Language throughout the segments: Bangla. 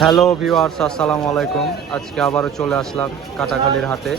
হ্যালো ভিউয়ার্স, আসসালামু আলাইকুম। আজকে আবারও চলে আসলাম কাটাখালির হাটে,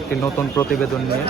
একটি নতুন প্রতিবেদন নিয়ে।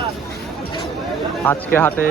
আজকে হাটে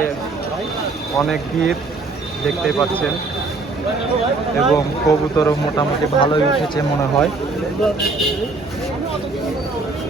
অনেক ভিড় দেখতে পাচ্ছেন এবং কবুতরও মোটামুটি ভালোই উঠেছে মনে হয়।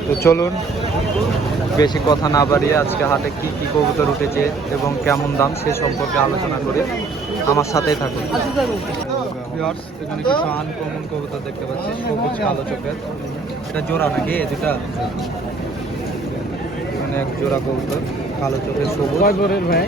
তো চলুন, বেশি কথা না বাড়িয়ে আজকে হাটে কি কি কবুতর উঠেছে এবং কেমন দাম সে সম্পর্কে আলোচনা করি। আমার সাথেই থাকুন। ভিউয়ার্স এখানে কিছু আনকমন কবুতর দেখতে পাচ্ছি সবুজ কালো চোখের। এটা জোড়া নাকি? এই দুটা? এখানে এক জোড়া কবুতর কালো চোখের সবুজ। ভাই?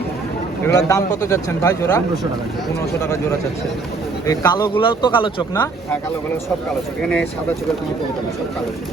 এগুলোর দাম কত যাচ্ছেন ভাই জোড়া? পনেরোশো টাকা পনেরোশো টাকা জোড়া চাচ্ছে। এই কালোগুলো তো কালো চোখ না? হ্যাঁ কালো কালো সব কালো চোখ। এখানে সাদা চোখের কোনো সব কালো চোখ।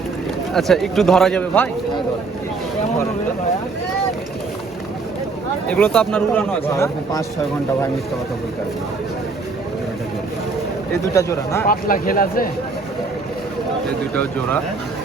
আচ্ছা একটু ধরা যাবে ভাই? এগুলো তো আপনার উড়ানো আছে না? পাঁচ ছয় ঘণ্টা ভাই মিথ্যা কথা বলতে হবে এই দুইটা জোড়া না? পাতলা খেল আছে। এই দুইটাও জোড়া।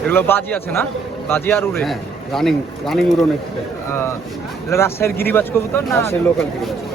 এগুলো বাজি আছে না? বাজি আর উড়ে? হ্যাঁ রানিং রানিং উড়োন এটা রাজশাহীর গিরিবাজ কবুতর না? সে লোকাল থেকে আছে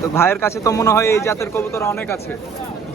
তো ভাইয়ের কাছে তো মনে হয় এই জাতের কবুতর অনেক আছে।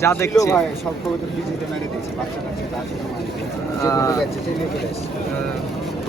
যা দেখছি। ভাই সব কবিতা বিজিতে মেরে দিয়েছে বাচ্চা কাচ্চা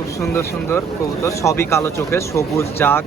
খুব সুন্দর সুন্দর কবুতর সবই কালো চোখে সবুজ জাগ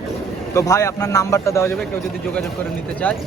তো ভাই আপনার নাম্বারটা দেওয়া যাবে কেউ যদি যোগাযোগ করে নিতে চায়।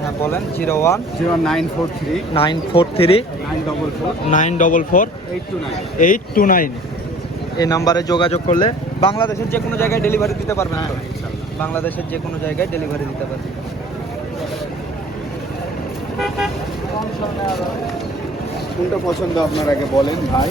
হ্যাঁ বলেন zero one zero nine four three nine four three nine double four nine double four eight two nine. Eight two nine. এই নাম্বারে যোগাযোগ করলে বাংলাদেশের যে কোনো জায়গায় ডেলিভারি দিতে পারবেন। তো? বাংলাদেশের যে কোনো জায়গায় ডেলিভারি দিতে পারবেন। কোনটা পছন্দ আপনার আগে বলেন ভাই?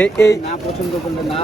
এই এই। না পছন্দ করলে না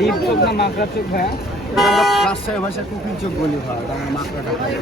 ডিপ চোখ না মাকড়া চোখ ভাইয়া? আমরা রাজশাহী ভাষায় কুকিং চোখ বলি ভাই আমার মাকড়াটা খাই।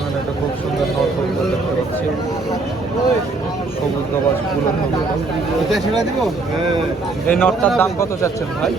এখানে খুব সুন্দর নর দেখতে পাচ্ছি। সবুজ দবাস ফুলের এটা সেবা দিব? এই নটটার দাম কত চাচ্ছেন ভাই?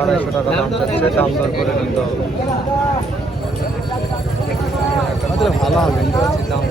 আড়াইশো টাকা দাম চাচ্ছে দাম দর করে নিতে হবে। ভালো হবে দাম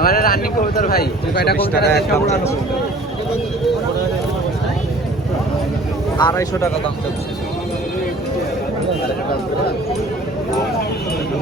আমাদের রানিং কবুতর ভাই তুই কয়টা কবুতর টাকা আছে এক সব দাম উড়ানো চাচ্ছে। আড়াইশো টাকা দাম চাচ্ছে।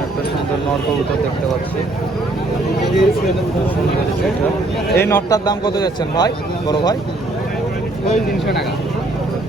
একটা সুন্দর নর কবুতর দেখতে পাচ্ছি। এই নটটার দাম কত যাচ্ছেন ভাই বড় ভাই? তিনশো টাকা।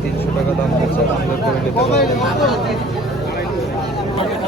তিনশো টাকা দাম করে নিতে পারবেন।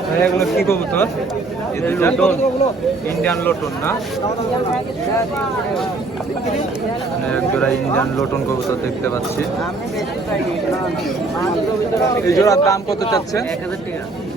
ভাই, এগুলো কি কবুতর? ইন্ডিয়ান লোটন না? এক জোড়া ইন্ডিয়ান লোটন কবুতর দেখতে পাচ্ছি। এই জোড়ার দাম কত চাচ্ছেন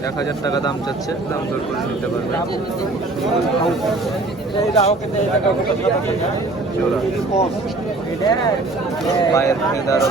এক হাজার টাকা দাম চাচ্ছে দাম দর করে নিতে পারবেন। জোড়া। পায়ের ফেদারও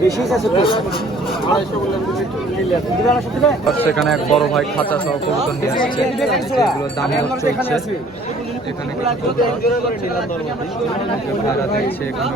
বেশি আছে সেখানে এক বড় ভাই খাঁচা সহ কবুতর নিয়ে আসছে। এগুলোর দাম চলছে এখানে ভাইরা দেখছে এখানে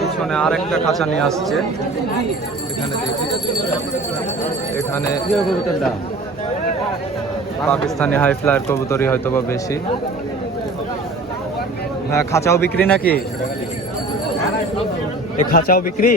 পিছনে আরেকটা খাঁচা নিয়ে আসছে। এখানে দেখি। এখানে পাকিস্তানি হাই ফ্লায়ার কবুতরই হয়তো বা বেশি। হ্যাঁ খাঁচাও বিক্রি নাকি? এই খাঁচাও বিক্রি?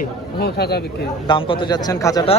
খাতা বিক্রি। দাম কত যাচ্ছেন খাঁচাটা?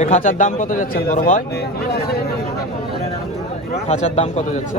এই খাঁচার দাম কত যাচ্ছেন বড় ভাই? খাঁচার দাম কত যাচ্ছে?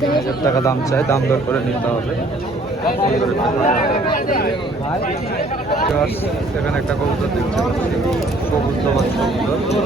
তিন হাজার টাকা। দাম চাই দাম দর করে নিতে হবে। সেখানে একটা কবুতর দেখতে পাচ্ছি কবুতর কবুতর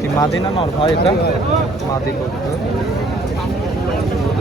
কি মাদি না নর ভাই এটা? মাদি কবুতর।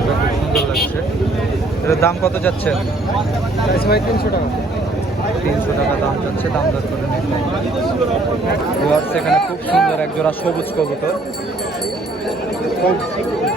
কবুতরটা খুব সুন্দর লাগছে। এটার দাম কত যাচ্ছে? ভাই তিনশো টাকা। তিনশো টাকা দাম যাচ্ছে দাম দর করে নিতে এখানে খুব সুন্দর এক জোড়া সবুজ কবুতর। খুব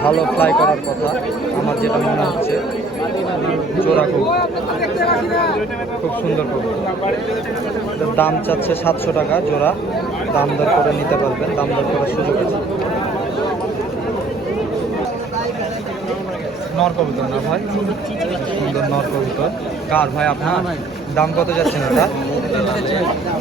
ভালো ফ্লাই করার কথা আমার যেটা মনে হচ্ছে। জোড়া কবুতর খুব সুন্দর কবুতর। দাম চাচ্ছে সাতশো টাকা জোড়া। দাম দর করে নিতে পারবেন দাম দর করার সুযোগ আছে। নর কবুতর না ভাই? সুন্দর নর কবুতর। কার ভাই আপনার? দাম কত যাচ্ছেন এটা?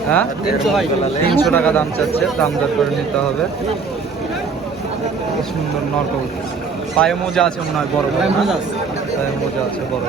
হ্যাঁ? তিনশো টাকা দাম চাচ্ছে দাম দর করে নিতে হবে। সুন্দর নর কবুতর। পায়ে মোজা আছে মনে হয় বড় না? পায়ে মোজা আছে বড়।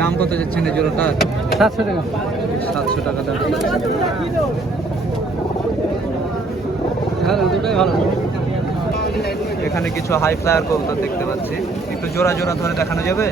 দাম কত যাচ্ছেন এই জোড়াটা সাতশো টাকা। সাতশো টাকা দাম চাচ্ছে হ্যাঁ দুটোই ভালো এখানে কিছু হাই ফ্লায়ার কবুতর দেখতে পাচ্ছি। একটু জোড়া জোড়া ধরে দেখানো যাবে?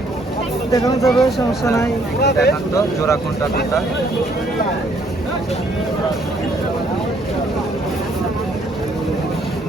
দেখানো যাবে সমস্যা নাই। দেখান তো জোড়া কোনটা কোনটা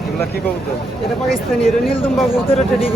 এগুলা কি কবুতর এটা পাকিস্তানি এটা নীলদুম্বা করতে এটা টেডি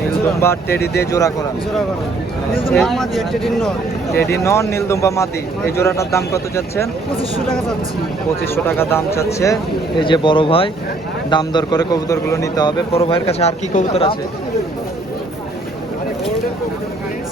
নীলদুম্বা টেডি দিয়ে জোড়া করা। জোড়া করা। নীলদুম্বা আর টেডির নর টেডি নন নীলদুম্বা মাদি। এই জোড়াটার দাম কত চাচ্ছেন? পঁচিশশো টাকা চাচ্ছি। পঁচিশশো টাকা দাম চাচ্ছে। এই যে বড় ভাই দাম দর করে কবুতরগুলো নিতে হবে। বড় ভাইয়ের কাছে আর কি কবুতর আছে?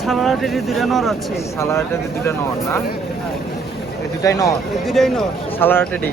সালারা টেডির দুটা নর আছে। সালারাটা দুটা নর না? এই দুটাই নর? এই দুটাই নর। সালারা টেডি।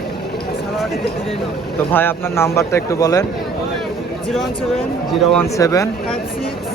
সালারা দুটাই নর। তো ভাই আপনার নাম্বারটা একটু বলেন। Zero one seven zero one seven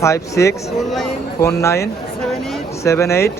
five six four nine four nine seven eight seven eight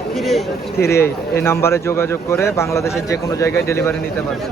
three eight এই নাম্বারে যোগাযোগ করে বাংলাদেশের যে কোনো জায়গায় ডেলিভারি নিতে পারবেন।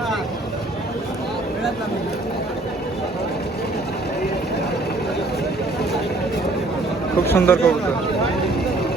খুব সুন্দর কবুতর।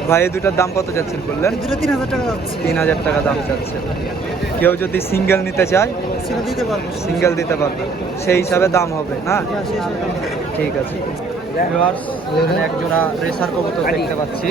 ভাই এই দুটার দাম কত যাচ্ছেন বললেন? দুটো তিন হাজার টাকা যাচ্ছে। তিন হাজার টাকা দাম যাচ্ছে। কেউ যদি সিঙ্গেল নিতে চায় দিতে পারব। সিঙ্গেল দিতে পারবে। সেই হিসাবে দাম হবে না? হ্যাঁ, ঠিক আছে। Viewers, এখানে এক জোড়া রেসার কবুতর দেখতে পাচ্ছি।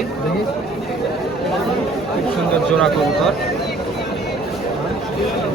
খুব সুন্দর জোড়া কবুতর।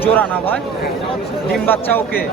জোড়া না ভাই? ডিম বাচ্চা ওকে।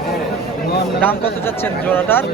দাম কত যাচ্ছেন জোড়াটার?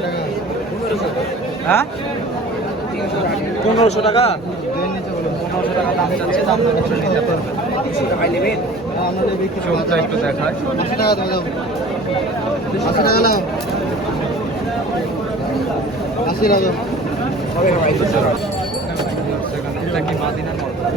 হ্যাঁ? পনেরোশো টাকা? পনেরোশো টাকা দাম যাচ্ছে দাম নিতে পারবেন। একটু দেখায়?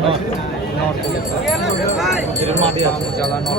নর এটার মাদি আছে জ্বালা নর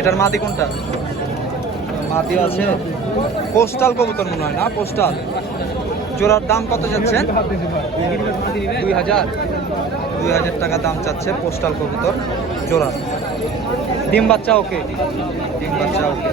এটার মাদি কোনটা? মাদিও আছে পোস্টাল কবুতর মনে হয় না? পোস্টাল জোড়ার দাম কত যাচ্ছেন দুই হাজার। দুই হাজার টাকা দাম চাচ্ছে পোস্টাল কবুতর জোড়া ডিম বাচ্চা ওকে? ডিম বাচ্চা ওকে।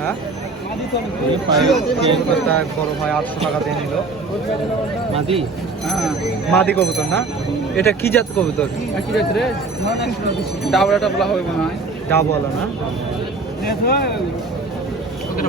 হ্যাঁ? বড় ভাই আটশো টাকা দিয়ে নিল। মাদি? মাদি কবুতর না? এটা কি জাত কবুতর? কি যাচ্ছে রে ডাবলা টাবলা হবে মনে হয়। ডাবওয়ালা না?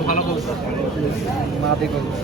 ভালো কবুতর। মাদি কবুতর।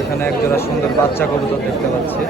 এখানে এক জোড়া সুন্দর বাচ্চা কবুতর দেখতে পাচ্ছি।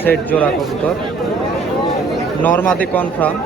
সেট জোড়া কবুতর। নর মাদি কনফার্ম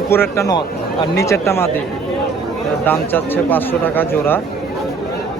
উপরেরটা নর আর নিচেরটা মাদি। দাম চাচ্ছে পাঁচশো টাকা জোড়া।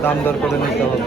দাম দর করে নিতে হবে।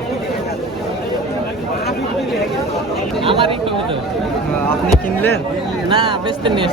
আমারই আপনি কিনলেন? না বেচতে নিয়ে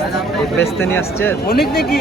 বেচতে নিয়ে অনেক নাকি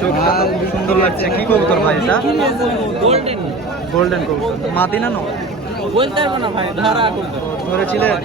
চোখটা তো খুব সুন্দর লাগছে। কি কবুতর ভাই এটা? গোল্ডেন গোল্ডেন কবুতর। মাদি না বলতে পারব না ভাই ধরা কবুতর। ধরেছিলেন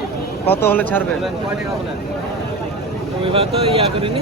কত হলে করিনি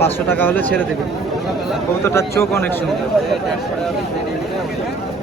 পাঁচশো টাকা হলে ছেড়ে দেবেন কবুতরটার চোখ অনেক সুন্দর।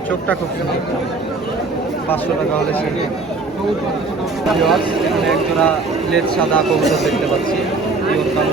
চোখটা খুব সুন্দর। পাঁচশো টাকা হলে দেবেন। এখানে এক জোড়া লেট সাদা কবুতর দেখতে পাচ্ছি।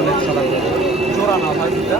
লেট সাদা কবুতর। জোড়া না ভাই দুটা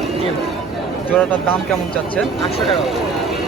জোড়াটার দাম কেমন চাচ্ছেন? আটশো টাকা।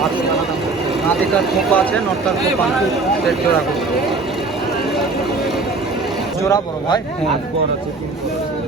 আটশো টাকা দাম। নাতিটার খোপা আছে নটটার খোপা না জোড়া কবুতর। জোড়া বড় ভাই? হ্যাঁ।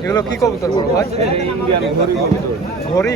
এগুলো কি কবুতর বড় ভাই? ঘড়ি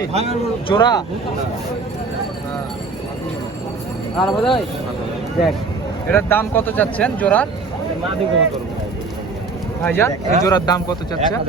জোড়া? আর বোধহয়? দেখ এটার দাম কত চাচ্ছেন জোড়ার? ভাইজান এই জোড়ার দাম কত চাচ্ছেন?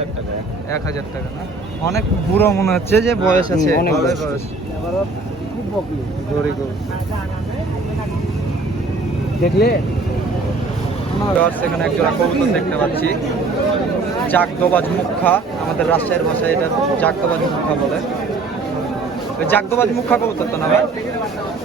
এক হাজার টাকা না? অনেক বুড়ো মনে হচ্ছে যে বয়স আছে। অনেক বয়স। দেখলে? এখানে এক জোড়া কবুতর দেখতে পাচ্ছি। জাগদোবাজ মুখা আমাদের রাজশাহীর ভাষায় এটা জাগদোবাজ মুখা বলে। ওই জাগদোবাজ মুখা কবুতর তো না ভাই?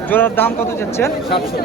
জোড়ার দাম কত চাচ্ছেন? সাতশো।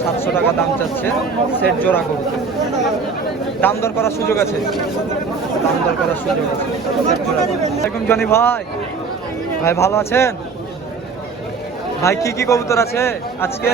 সাতশো টাকা দাম চাচ্ছে। সেট জোড়া কবুতর দাম দর করার সুযোগ আছে? দাম দর করার সুযোগ আছে। সেট জোড়া। জনি ভাই। ভাই ভালো আছেন? ভাই কি কি কবুতর আছে আজকে?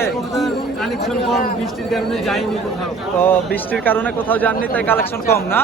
কানেকশন কম বৃষ্টির কারণে যাইনি কোথাও। তো বৃষ্টির কারণে কোথাও যাননি তাই কালেকশন কম না?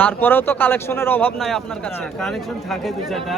তারপরেও তো কালেকশনের অভাব নাই আপনার কাছে? কানেকশন থাকে দু চারটা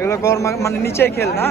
এগুলো গরম মানে নিচেই খেল না?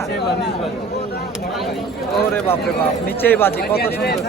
ওরে বাপরে বাপ নিচেই বাজি কত সুন্দর।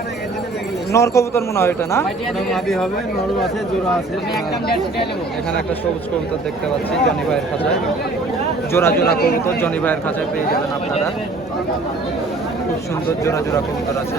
নর কবুতর মনে হয় এটা না? মাদি হবে নরম আছে জোড়া আছে। এখানে একটা সবুজ কবুতর দেখতে পাচ্ছি জনি ভাইয়ের খাঁচায়। জোড়া জোড়া কবুতর জনি ভাইয়ের খাঁচায় পেয়ে যাবেন আপনারা। খুব সুন্দর জোড়া জোড়া কবুতর আছে।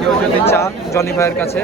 কেউ যদি চান জনি ভাইয়ের কাছে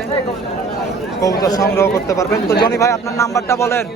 কবুতর সংগ্রহ করতে পারবেন। তো জনি ভাই আপনার নাম্বারটা বলেন।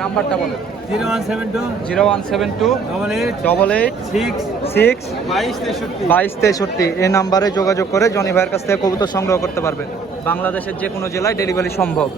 নাম্বারটা বলেন। Zero one seven two zero one seven two double eight double eight six six বাইশ তেষট্টি। বাইশ তেষট্টি। এই নাম্বারে যোগাযোগ করে জনি ভাইয়ের কাছ থেকে কবুতর সংগ্রহ করতে পারবেন। বাংলাদেশের যে কোনো জেলায় ডেলিভারি সম্ভব।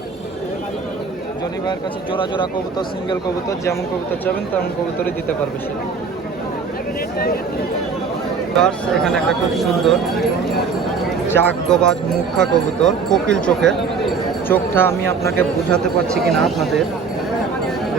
জনি ভাইয়ের কাছে জোড়া জোড়া কবুতর সিঙ্গেল কবুতর যেমন কবুতর চাবেন তেমন কবুতরই দিতে পারবে সে। এখানে একটা খুব সুন্দর। চাক গবাজ মুখা কবুতর কোকিল চোখের। চোখটা আমি আপনাকে বোঝাতে পারছি কিনা আপনাদের।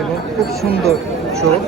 এবং খুব সুন্দর চোখ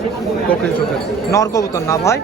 কোকিল চোখের। নর কবুতর না ভাই?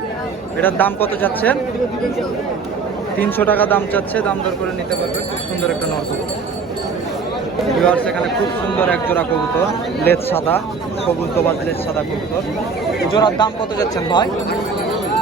এটার দাম কত যাচ্ছেন তিনশো টাকা দাম চাচ্ছে, দাম দর করে নিতে পারবে খুব সুন্দর একটা নর কবুতর ভিউয়ার্স এখানে খুব সুন্দর এক জোড়া কবুতর, লেজ সাদা কবুতর বা লেজ সাদা কবুতর। জোড়ার দাম কত যাচ্ছেন ভাই?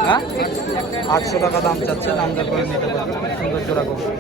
হ্যাঁ? আটশো টাকা দাম চাচ্ছে, দাম দর করে নিতে পারবে খুব সুন্দর জোড়া কবুতর।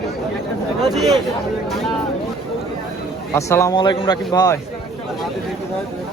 আসসালামু আলাইকুম, রাকিব ভাই।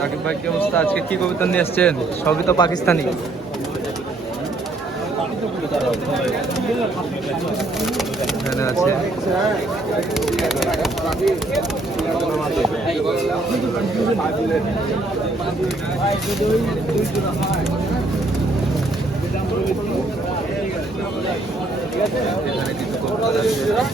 রাকিব ভাই, কি অবস্থা? আজকে কি কবিতা নিয়ে এসছেন সবই তো পাকিস্তানি।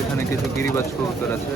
এখানে কিছু গিরিবাজ কবুতর আছে।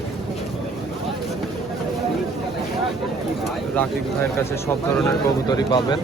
রাকিব ভাইয়ের কাছে সব ধরনের কবুতরই পাবেন।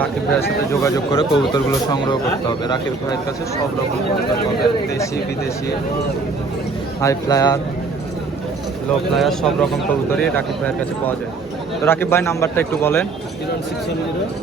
রাকিব ভাইয়ের সাথে যোগাযোগ করে কবুতরগুলো সংগ্রহ করতে হবে। রাকিব ভাইয়ের কাছে সব রকম কবুতর পাবেন। দেশি, বিদেশি হাই ফ্লায়ার লো ফ্লায়ার সব রকম কবুতরই রাকিব ভাইয়ের কাছে পাওয়া যায়। তো রাকিব ভাই, নাম্বারটা একটু বলেন।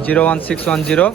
Zero one six one zero.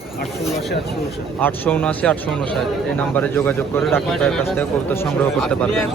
আটশো উনআশি আটশো উনষাট এই নাম্বারে যোগাযোগ করে রাকিব ভাইয়ের কাছ থেকে কবুতর সংগ্রহ করতে পারবেন।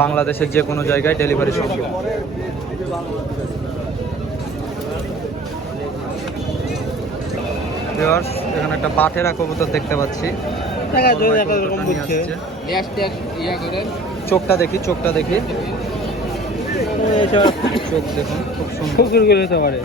বাংলাদেশের যে কোনো জায়গায় ডেলিভারি সম্ভব। এখানে একটা বাটেরা কবুতর দেখতে পাচ্ছি। চোখটা দেখি চোখটা দেখি। করে হতে পারে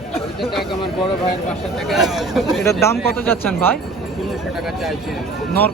এটার দাম কত যাচ্ছেন ভাই? পনেরোশো টাকা চাইছে। নর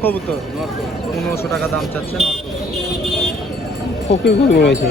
পনেরোশো টাকা দাম চাচ্ছে ফকির খুব রয়েছে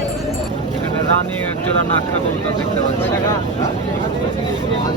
এখানে রানী একজোড়া নাকটা কবুতর দেখতে পাচ্ছি।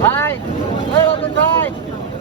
ভাই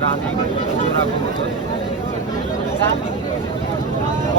রানী জোড়া কবুতর।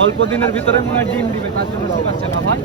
অল্প দিনের ভিতরে মনে হয় ডিম দিবে তার জন্য পাচ্ছে না ভাই?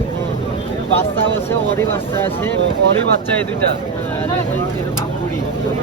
বাচ্চা আছে ওরই বাচ্চা আছে। ওরই বাচ্চা এই দুইটা?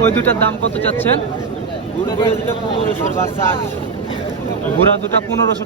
ওই দুটার দাম কত চাচ্ছেন? বুড়ো দুটো পনেরোশো বাচ্চা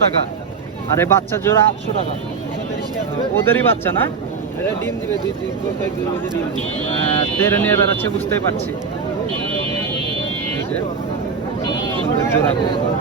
টাকা। আর এই বাচ্চা জোড়া আটশো টাকা। ওদেরই বাচ্চা না? তেরে নিয়ে বেড়াচ্ছে বুঝতেই পারছি। জোড়া কবুতর।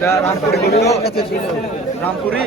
এটা রামপুরি কবুতর? রামপুরি?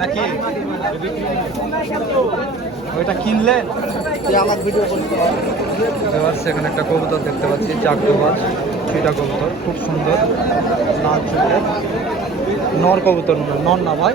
নাকি? ওইটা কিনলেন আমার ভিডিও সেখানে একটা কবুতর দেখতে পাচ্ছি চাকরবাজ সেটা কবুতর, খুব সুন্দর, লাল চোখের নর কবুতর, নর না ভাই।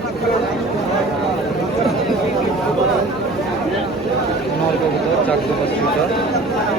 নর কবুতর চাকরবাজ সেটা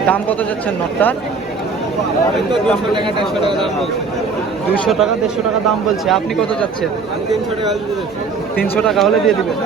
দাম কত যাচ্ছেন নরটার? দুইশো টাকা দেড়শো টাকা দাম বলছে। আপনি কত যাচ্ছেন তিনশো টাকা হলে দিয়ে দিবেন।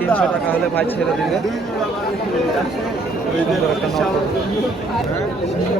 তিনশো টাকা হলে ভাই ছেড়ে দিবে।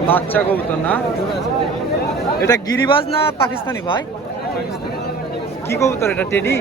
বাচ্চা কবুতর না? এটা গিরিবাজ না পাকিস্তানি ভাই? কি কবুতর এটা টেডি?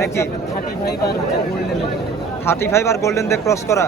নাকি? থার্টি ফাইভ আর গোল্ডেন থার্টি ফাইভ আর গোল্ডেন দিয়ে ক্রস করা।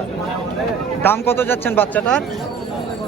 দাম কত যাচ্ছেন বাচ্চাটার?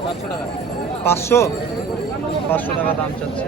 পাঁচশো টাকা। পাঁচশো? পাঁচশো টাকা দাম চাচ্ছে।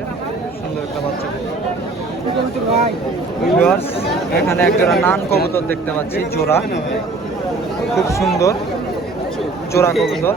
সুন্দর একটা বাচ্চা এখানে একজোড়া নান কবুতর দেখতে পাচ্ছি, জোড়া। খুব সুন্দর, জোড়া কবুতর।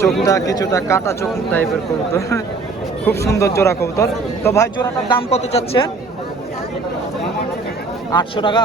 চোখটা কিছুটা কাটা চোখ টাইপের কবুতর। খুব সুন্দর জোড়া কবুতর। তো ভাই, জোড়াটার দাম কত চাচ্ছে? আটশো টাকা?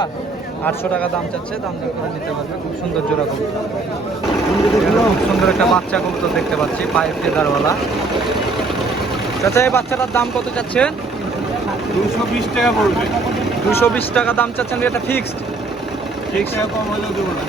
আটশো টাকা দাম চাচ্ছে, দাম নিতে পারবে। খুব সুন্দর জোড়া কবুতর। খুব সুন্দর একটা বাচ্চা কবুতর দেখতে পাচ্ছি পায়ের ফেদারওয়ালা। চাচা এই বাচ্চাটার দাম কত চাচ্ছেন? দুশো বিশ টাকা পড়বে। দুশো বিশ টাকা দাম চাচ্ছেন এটা ফিক্সড এক কম হলেও দেবো না।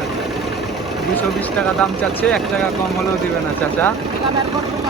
দুশো বিশ টাকা দাম চাচ্ছে এক টাকা কম হলেও দিবে না চাচা।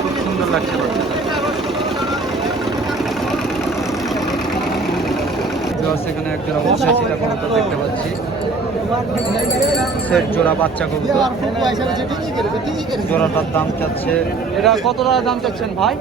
খুব সুন্দর লাগছে বাচ্চাটা। Viewers, এখানে এক জোড়া কবুতর দেখতে পাচ্ছি। সেট জোড়া বাচ্চা কবুতর জোড়াটার দাম চাচ্ছে এটা কত টাকা দাম চাচ্ছেন ভাই?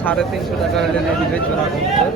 সাড়ে তিনশো টাকা হলে নিয়ে দিবে জোড়া কবুতর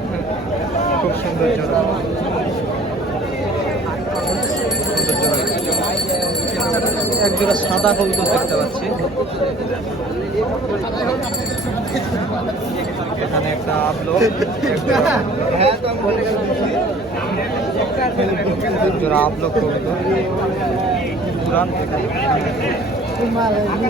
খুব সুন্দর জোড়া। এক জোড়া সাদা কবুতর দেখতে পাচ্ছি। এখানে একটা আপলো জোড়া- আপলো কবুতর। পুরান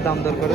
দাম দর করে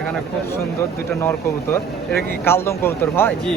এখানে খুব সুন্দর দুইটা নর কবুতর। এটা কি কালদম কবুতর ভাই? জি।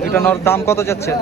দুইটা নর দাম কত যাচ্ছে?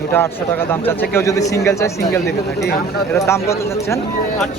দুটা আটশো টাকা দাম চাচ্ছে। কেউ যদি সিঙ্গেল চায় সিঙ্গেল দিবে নাকি? এটার দাম কত চাচ্ছেন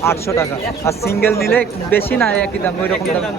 আটশো। টাকা। আর সিঙ্গেল নিলে বেশি না একই দাম ওই রকম দাম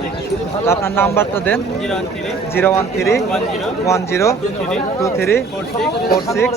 আপনার নাম্বারটা দেন। Zero one three one zero two three four six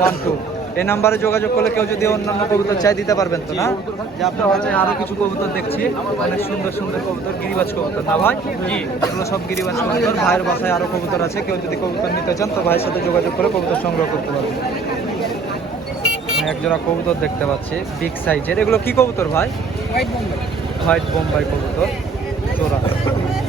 one two. এই নাম্বারে যোগাযোগ করলে কেউ যদি অন্যান্য কবুতর চাই দিতে পারবেন তো না? যে আপনার কাছে আরও কিছু কবুতর দেখছি অনেক সুন্দর সুন্দর কবুতর গিরিবাজ কবুতর না ভাই? এগুলো সব গিরিবাজ কবুতর ভাইয়ের বাসায় আরও কবুতর আছে কেউ যদি কবুতর নিতে চান তো ভাইয়ের সাথে যোগাযোগ করে কবুতর সংগ্রহ করতে পারবেন। আমি এক জোড়া কবুতর দেখতে পাচ্ছি বিগ সাইজের এগুলো কি কবুতর ভাই? হোয়াইট বোম্বাই কবুতর জোড়া।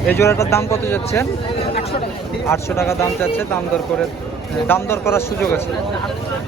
এই জোড়াটার দাম কত যাচ্ছেন? আটশো টাকা। দাম চাচ্ছে দাম দর করে দাম দর করার সুযোগ আছে।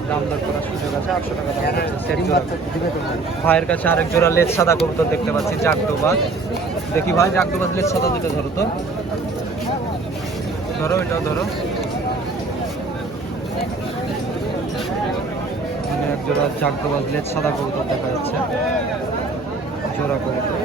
দাম দর করার সুযোগ আছে আটশো টাকা ভাইয়ের কাছে আরেক জোড়া লেজ সাদা কবুতর দেখতে পাচ্ছি জাগদোবাজ। দেখি ভাই জাগদোবাজ লেজ সাদা দুটো ধরো তো। ধরো এটাও ধরো। এখানে এক জোড়া জাগদোবাজ লেজ সাদা কবুতর দেখা যাচ্ছে। জোড়া কবুতর।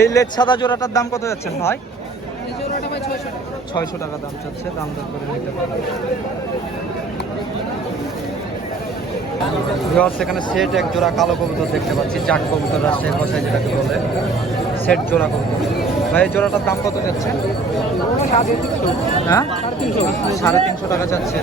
এই লেজ সাদা জোড়াটার দাম কত যাচ্ছেন ভাই? ছয়শো টাকা। দাম চাচ্ছে দাম দর করে নিতে এখানে সেট এক জোড়া কালো কবুতর দেখতে পাচ্ছি জাক কবুতর রাজশাহী বসাই যেটাকে বলে সেট জোড়া কবুতর। ভাই এই জোড়াটার দাম কত যাচ্ছে? হ্যাঁ? সাড়ে তিনশো। টাকা চাচ্ছে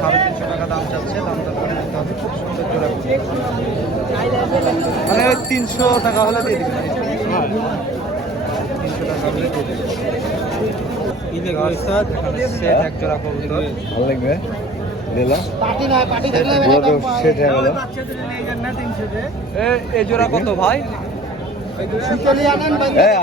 সাড়ে তিনশো টাকা দাম চাচ্ছে দাম করে নিতে হবে। খুব সুন্দর জোড়া। মানে ওই তিনশো টাকা হলে দিয়ে দিবেন। তিনশো টাকা হলে দিয়ে দিবেন। এক জোড়া কবুতর ভালো লাগবে? এই জোড়া কত ভাই?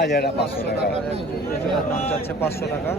আজ এটা পাঁচশো টাকা। জোড়ার দাম চাচ্ছে পাঁচশো টাকা?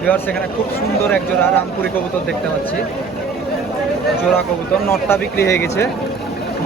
ভিউয়ার্স এখানে খুব সুন্দর এক জোড়া রামপুরি কবুতর দেখতে পাচ্ছি। জোড়া কবুতর নটটা বিক্রি হয়ে গেছে।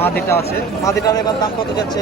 মাদিটা আছে। মাদিটার এবার দাম কত যাচ্ছে?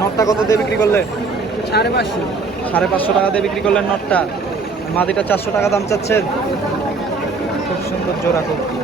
নটটা কত দিয়ে বিক্রি করলে সাড়ে পাঁচশো। সাড়ে পাঁচশো টাকা দিয়ে বিক্রি করলেন নটটা। মাদিটা চারশো টাকা দাম চাচ্ছেন। খুব সুন্দর জোড়া কবুতর।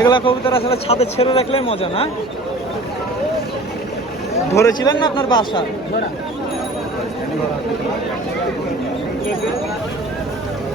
এগুলা কবুতর আসলে ছাদে ছেড়ে রাখলে মজা না? ধরেছিলেন না আপনার বাসা?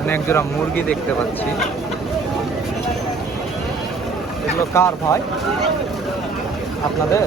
অনেক জোড়া মুরগি দেখতে পাচ্ছি। এগুলো কার ভাই? আপনাদের?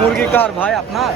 মুরগি কার ভাই আপনার?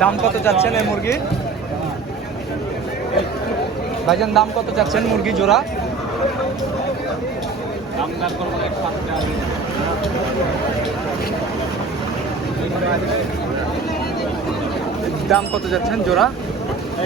দাম কত চাচ্ছেন এই মুরগি? ভাইজান দাম কত চাচ্ছেন মুরগি জোড়া? দাম কত যাচ্ছেন জোড়া?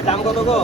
দাম কত গো?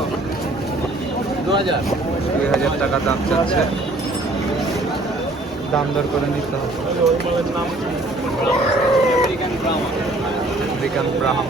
দু হাজার। দুই হাজার টাকা দাম চাচ্ছে। দাম দর করে নিতে হবে। আমেরিকান ব্রাহ্মণ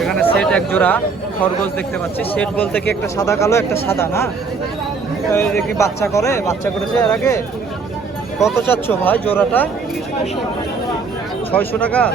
এখানে সেট এক জোড়া খরগোশ দেখতে পাচ্ছি। সেট বলতে কি একটা সাদা কালো একটা সাদা না? কি বাচ্চা করে? বাচ্চা করেছে এর আগে? কত চাচ্ছ ভাই জোড়াটা? ছয়শো টাকা?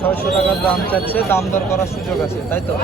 ছয়শো টাকার দাম চাচ্ছে, দাম দর করার সুযোগ আছে, তাই তো?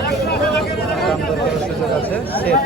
দাম দর করার সুযোগ আছে সেট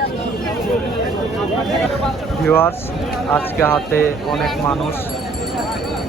ভিউয়ার্স আজকে হাতে অনেক মানুষ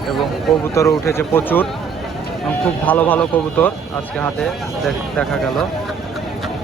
এবং কবুতরও উঠেছে প্রচুর। খুব ভালো ভালো কবুতর আজকে হাতে দেখ- দেখা গেল।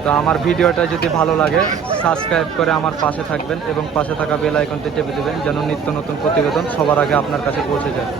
তো আমার ভিডিওটা যদি ভালো লাগে, সাবস্ক্রাইব করে আমার পাশে থাকবেন এবং পাশে থাকা বেল আইকনটি টেপে দেবেন যেন নিত্য নতুন প্রতিবেদন সবার আগে আপনার কাছে পৌঁছে যায়।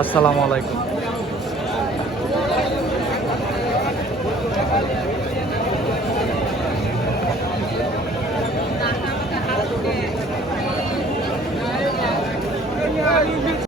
আসসালামু আলাইকুম।